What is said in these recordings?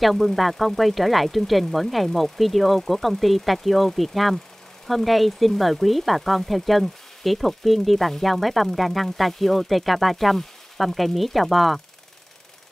Chào mừng bà con quay trở lại chương trình mỗi ngày một video của công ty Takio Việt Nam. Hôm nay xin mời quý bà con theo chân, kỹ thuật viên đi bàn giao máy băm đa năng Takio TK300, băm cây mía chào bò.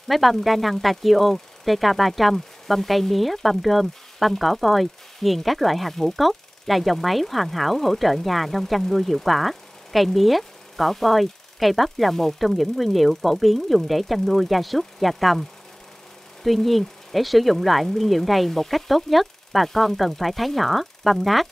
Máy băm đa năng Takio TK300, băm cây mía, băm rơm, băm cỏ voi, nghiền các loại hạt ngũ cốc, là dòng máy hoàn hảo hỗ trợ nhà nông chăn nuôi hiệu quả. Cây mía, cỏ voi, cây bắp là một trong những nguyên liệu phổ biến dùng để chăn nuôi gia súc, gia cầm. Tuy nhiên, để sử dụng loại nguyên liệu này một cách tốt nhất, bà con cần phải thái nhỏ, băm nát.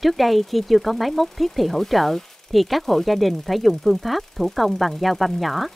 Trước đây khi chưa có máy móc thiết thị hỗ trợ, thì các hộ gia đình phải dùng phương pháp thủ công bằng dao băm nhỏ.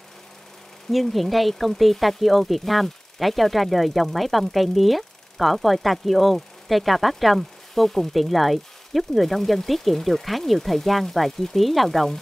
Nhưng hiện nay công ty Takio Việt Nam đã cho ra đời dòng máy băm cây mía, cỏ voi Takio, TK300 vô cùng tiện lợi, giúp người nông dân tiết kiệm được khá nhiều thời gian và chi phí lao động.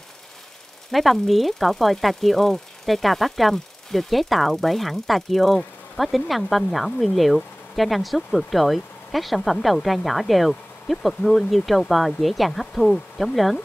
Máy băm mía cỏ voi Takio TK300 được chế tạo bởi hãng Takio, có tính năng băm nhỏ nguyên liệu, cho năng suất vượt trội, các sản phẩm đầu ra nhỏ đều, giúp vật nuôi như trâu bò dễ dàng hấp thu, chống lớn.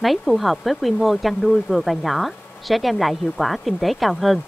Máy phù hợp với quy mô chăn nuôi vừa và nhỏ, sẽ đem lại hiệu quả kinh tế cao hơn.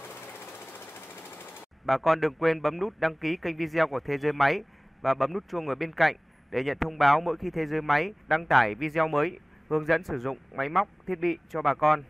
Bà con đừng quên bấm nút đăng ký kênh video của Thế giới máy và bấm nút chuông ở bên cạnh để nhận thông báo mỗi khi Thế giới máy đăng tải video mới hướng dẫn sử dụng máy móc, thiết bị cho bà con.